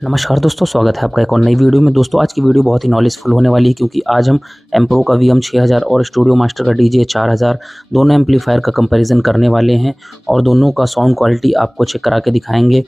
नमस्कार दोस्तों, स्वागत है आपका एक और नई वीडियो में। दोस्तों, आज की वीडियो बहुत ही नॉलेजफुल होने वाली है क्योंकि आज हम एम्प्रो का वी एम छः हज़ार और स्टूडियो मास्टर का डी जे चार हज़ार दोनों एम्पलीफायर का कंपैरिजन करने वाले हैं और दोनों का साउंड क्वालिटी आपको चेक करा के दिखाएँगे।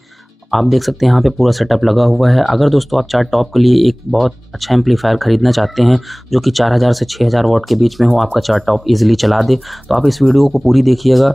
आप देख सकते हैं, यहाँ पे पूरा सेटअप लगा हुआ है। अगर दोस्तों, आप चार टॉप के लिए एक बहुत अच्छा एम्पलीफायर खरीदना चाहते हैं, जो कि 4000 से 6000 वाट के बीच में हो, आपका चार टॉप इजीली चला दे। तो आप इस वीडियो को पूरी देखिएगा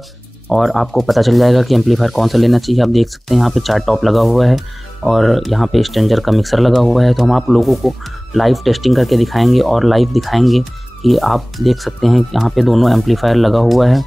और आपको पता चल जाएगा कि एम्पलीफायर कौन सा लेना चाहिए। आप देख सकते हैं, यहाँ पे चार टॉप लगा हुआ है। और यहाँ पे स्टेंजर का मिक्सर लगा हुआ है। तो हम आप लोगों को लाइव टेस्टिंग करके दिखाएँगे और लाइव दिखाएँगे कि आप देख सकते हैं यहाँ पे दोनों एम्पलीफायर लगा हुआ है।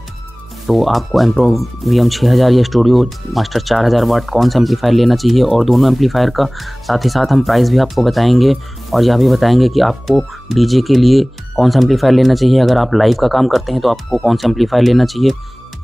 तो आपको एम्प्रो वी एम छः हज़ार या स्टूडियो मास्टर चार हज़ार वाट कौन सा एम्पलीफायर लेना चाहिए और दोनों एम्पलीफायर का साथ ही साथ हम प्राइस भी आपको बताएँगे और यह भी बताएँगे कि आपको डीजे के लिए कौन सा एम्पलीफायर लेना चाहिए। अगर आप लाइव का काम करते हैं तो आपको कौन सा एम्पलीफायर लेना चाहिए।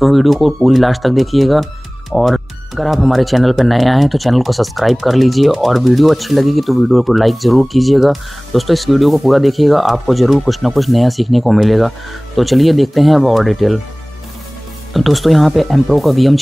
तो वीडियो को पूरी लास्ट तक देखिएगा और अगर आप हमारे चैनल पर नए आए हैं तो चैनल को सब्सक्राइब कर लीजिए और वीडियो अच्छी लगेगी तो वीडियो को लाइक ज़रूर कीजिएगा। दोस्तों, इस वीडियो को पूरा देखिएगा, आपको ज़रूर कुछ ना कुछ नया सीखने को मिलेगा। तो चलिए देखते हैं अब और डिटेल। तो दोस्तों, यहाँ पे एम्प्रो का वी एम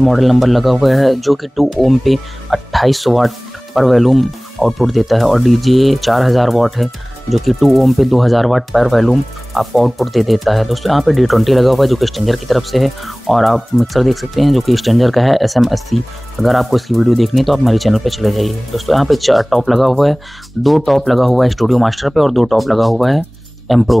मॉडल नंबर लगा हुआ है, जो कि टू ओम पे अट्ठाईस वाट पर वैल्यूम आउटपुट देता है और डी जे चार हज़ार वाट है। जो कि टू ओम पे 2000 वाट पर वैल्यूम आपको आउटपुट दे देता है। दोस्तों, यहाँ पे डी ट्वेंटी लगा हुआ है, जो कि स्टेंजर की तरफ़ से है और आप मिक्सर देख सकते हैं, जो कि स्टेंजर का है एस एम एस सी अगर आपको इसकी वीडियो देखनी है तो आप हमारे चैनल पर चले जाइए। दोस्तों, यहाँ पे टॉप लगा हुआ है। दो टॉप लगा हुआ है स्टूडियो मास्टर पर और दो टॉप लगा हुआ है एम्प्रो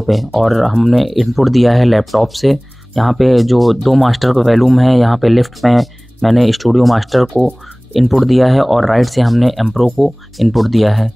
पे। और हमने इनपुट दिया है लैपटॉप से। यहाँ पे जो दो मास्टर का वैल्यूम है, यहाँ पे लेफ़्ट में मैंने स्टूडियो मास्टर को इनपुट दिया है और राइट से हमने एम्प्रो को इनपुट दिया है।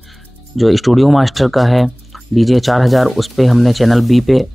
जो स्टूडियो मास्टर का है डी जे चार हज़ार, उस पर हमने चैनल बी पे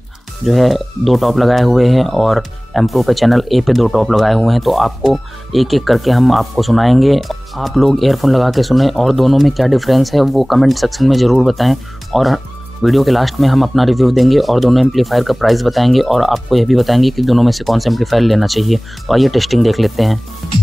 जो है दो टॉप लगाए हुए हैं और एम्प्रो पे चैनल ए पे दो टॉप लगाए हुए हैं। तो आपको एक एक करके हम आपको सुनाएँगे। आप लोग एयरफोन लगा के सुने और दोनों में क्या डिफरेंस है वो कमेंट सेक्शन में ज़रूर बताएँ और वीडियो के लास्ट में हम अपना रिव्यू देंगे और दोनों एम्पलीफायर का प्राइस बताएँगे और आपको यह भी बताएँगे कि दोनों में से कौन सा एम्पलीफायर लेना चाहिए। तो आइए टेस्टिंग देख लेते हैं।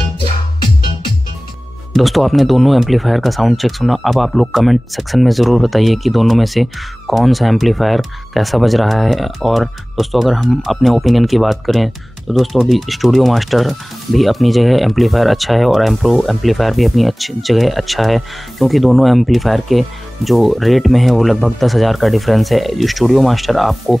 दोस्तों, आपने दोनों एम्पलीफायर का साउंड चेक सुना। अब आप लोग कमेंट सेक्शन में ज़रूर बताइए कि दोनों में से कौन सा एम्पलीफायर कैसा बज रहा है। और दोस्तों, अगर हम अपने ओपिनियन की बात करें तो दोस्तों अभी स्टूडियो मास्टर भी अपनी जगह एम्पलीफायर अच्छा है और एम्प्रो एम्पलीफायर भी अपनी अच्छी जगह अच्छा है। क्योंकि दोनों एम्पलीफायर के जो रेट में है, वो लगभग दस हज़ार का डिफरेंस है। स्टूडियो मास्टर आपको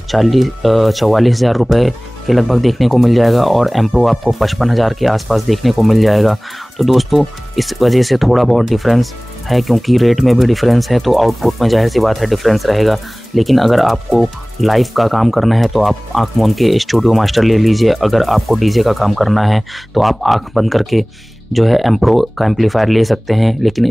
चालीस चवालीस हज़ार रुपये के लगभग देखने को मिल जाएगा और एम्प्रो आपको पचपन हज़ार के आसपास देखने को मिल जाएगा। तो दोस्तों, इस वजह से थोड़ा बहुत डिफरेंस है क्योंकि रेट में भी डिफरेंस है तो आउटपुट में ज़ाहिर सी बात है डिफरेंस रहेगा। लेकिन अगर आपको लाइव का काम करना है तो आप आँख मूंद के स्टूडियो मास्टर ले लीजिए। अगर आपको डीजे का काम करना है तो आप आँख बंद करके जो है एम्प्रो का एम्पलीफायर ले सकते हैं, लेकिन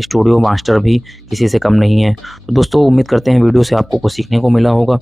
स्टूडियो मास्टर भी किसी से कम नहीं है। तो दोस्तों, उम्मीद करते हैं वीडियो से आपको कुछ सीखने को मिला होगा।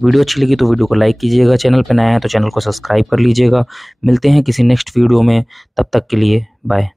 वीडियो अच्छी लगी तो वीडियो को लाइक कीजिएगा, चैनल पर नया है तो चैनल को सब्सक्राइब कर लीजिएगा। मिलते हैं किसी नेक्स्ट वीडियो में, तब तक के लिए बाय।